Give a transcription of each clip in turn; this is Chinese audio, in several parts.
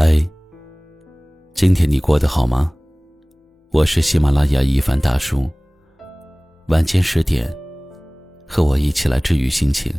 嗨，今天你过得好吗？我是喜马拉雅一凡大叔。晚间十点，和我一起来治愈心情。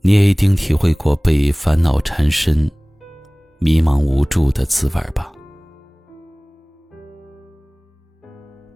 你也一定体会过被烦恼缠身、迷茫无助的滋味吧？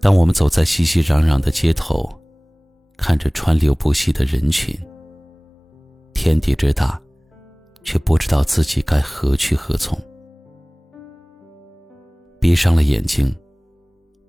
当我们走在熙熙攘攘的街头，看着川流不息的人群。天地之大，却不知道自己该何去何从。闭上了眼睛，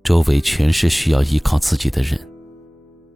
周围全是需要依靠自己的人；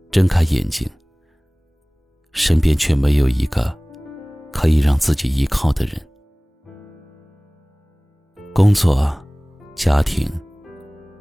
睁开眼睛，身边却没有一个可以让自己依靠的人。工作、家庭、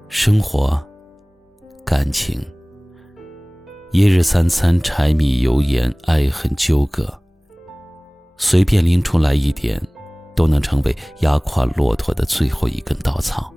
生活、感情，一日三餐，柴米油盐，爱恨纠葛。随便拎出来一点，都能成为压垮骆驼的最后一根稻草。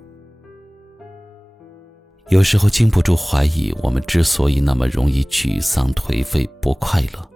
有时候禁不住怀疑，我们之所以那么容易沮丧、颓废、不快乐，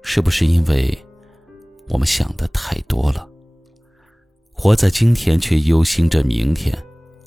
是不是因为我们想的太多了？活在今天却忧心着明天，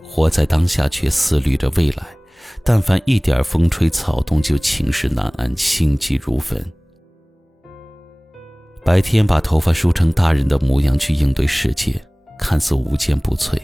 活在当下却思虑着未来。但凡一点风吹草动，就寝食难安，心急如焚。白天把头发梳成大人的模样去应对世界，看似无坚不摧；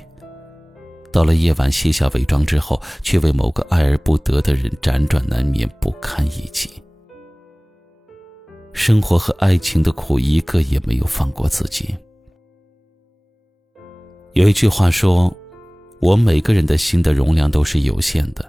到了夜晚卸下伪装之后，却为某个爱而不得的人辗转难眠，不堪一击。生活和爱情的苦，一个也没有放过自己。有一句话说：“我每个人的心的容量都是有限的，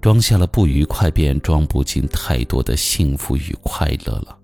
装下了不愉快，便装不进太多的幸福与快乐了。”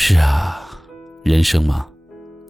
是啊，人生嘛，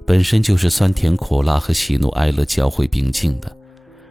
本身就是酸甜苦辣和喜怒哀乐交汇并进的。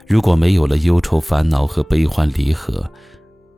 如果没有了忧愁烦恼和悲欢离合，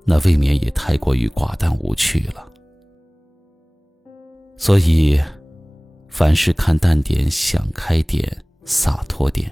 那未免也太过于寡淡无趣了。所以，凡事看淡点，想开点，洒脱点。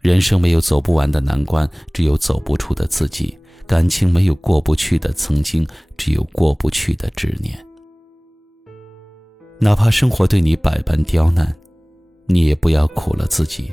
人生没有走不完的难关，只有走不出的自己；感情没有过不去的曾经，只有过不去的执念。哪怕生活对你百般刁难，你也不要苦了自己。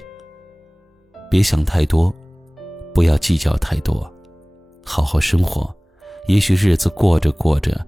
别想太多，不要计较太多，好好生活，也许日子过着过着，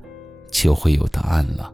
就会有答案了。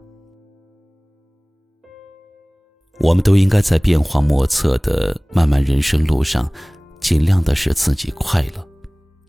我们都应该在变化莫测的漫漫人生路上，尽量的使自己快乐，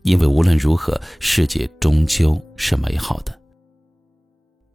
因为无论如何，世界终究是美好的。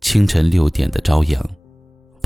清晨六点的朝阳。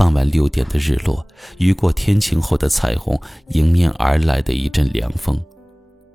傍晚六点的日落，雨过天晴后的彩虹，迎面而来的一阵凉风，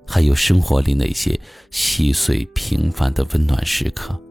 还有生活里那些细碎平凡的温暖时刻。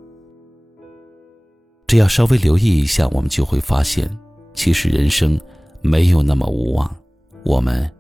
只要稍微留意一下，我们就会发现，其实人生没有那么无望，我们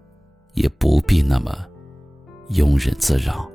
也不必那么庸人自扰。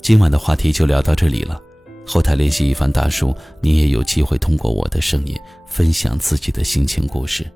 今晚的话题就聊到这里了。后台联系一番大叔，你也有机会通过我的声音分享自己的心情故事。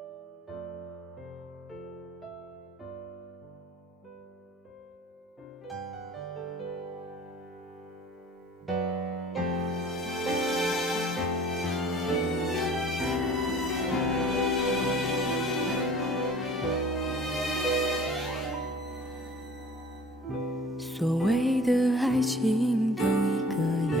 所谓的爱情都一个样，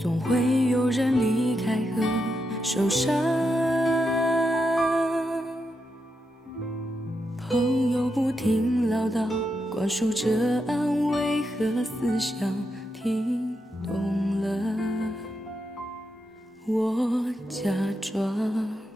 总会有人离开和受伤。朋友不停唠叨，灌输着安慰和思想，听懂了，我假装。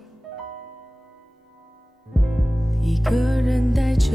一个人带着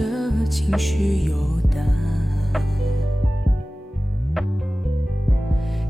情绪游荡，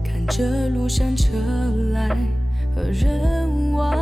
看着路上车来和人往，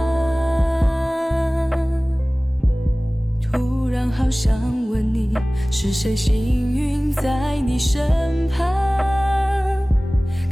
突然好想问你，是谁幸运在你身旁，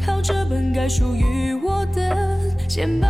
靠着本该属于我的肩膀，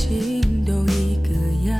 情都一个样，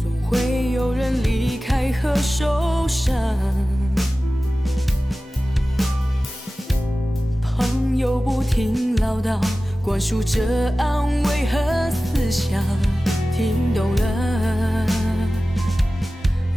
总会有人离开和受伤。朋友不停唠叨，灌输着安慰和思想，听懂了，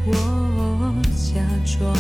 我假装。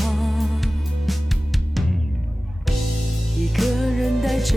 一个人带着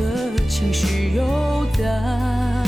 荡，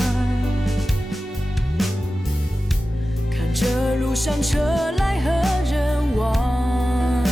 看着路上车来和人往，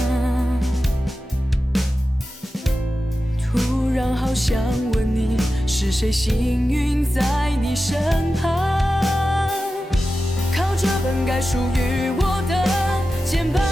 突然好想问你，是谁幸运在你身旁，靠着本该属于我的肩膀。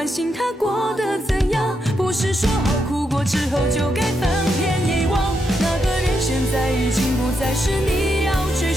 关心他过得怎样。不是说好哭过之后就该翻篇遗忘。那个人现在已经不再是你要追